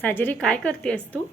साजरी काय करतेस तू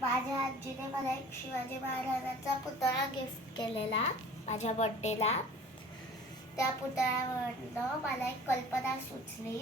माझ्या आजीने मला एक शिवाजी महाराजांचा पुतळा गिफ्ट केलेला माझ्या बर्थडेला त्या पुतळ्यावरनं मला एक कल्पना सुचली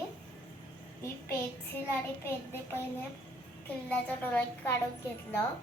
मी पेन्सिल आणि पेनने पहिले किल्ल्याचं ड्रॉइंग काढून घेतलं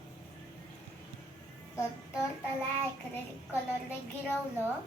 नंतर त्याला ॲक्रेलिक कलरने गिरवलं.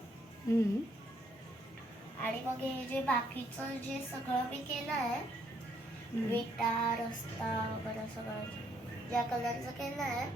आणि मग हे जे बाकीचं जे सगळं मी केलं आहे. विटा रस्ता वगैरे सगळं. ज्या कलरचं केलं आहे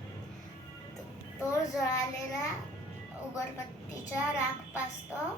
तो जळालेला उगरबत्तीच्या राखपासनं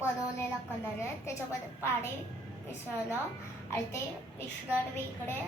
बनवलेला कलर आहे. त्याच्यामध्ये पाणी मिसळलं आणि ते मिश्रण मी इकडे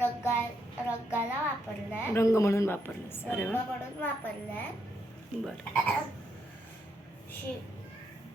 रंगा रंगाला वापरलं आहे रंग म्हणून वापरलंस अरे रंग म्हणून वापरलं आहे बरं. शि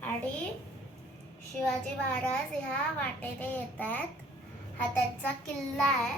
आणि शिवाजी महाराज ह्या वाटेने येतात हा त्यांचा किल्ला आहे.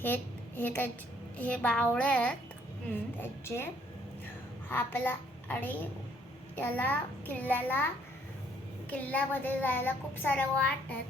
हे हे त्यांचे हे बावळे आहेत. त्यांचे. हा आपला आणि याला किल्ल्याला किल्ल्यामध्ये जायला खूप साऱ्या वाट आहेत.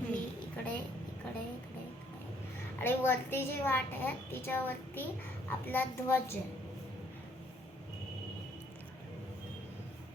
ही इकडे इकडे इकडे इकडे. आणि वरती जी वाट आहे तिच्यावरती आपला ध्वज आहे.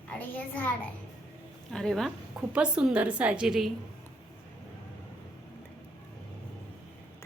आणि हे झाड आहे. अरे वा खूपच सुंदर साजिरी.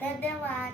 धन्यवाद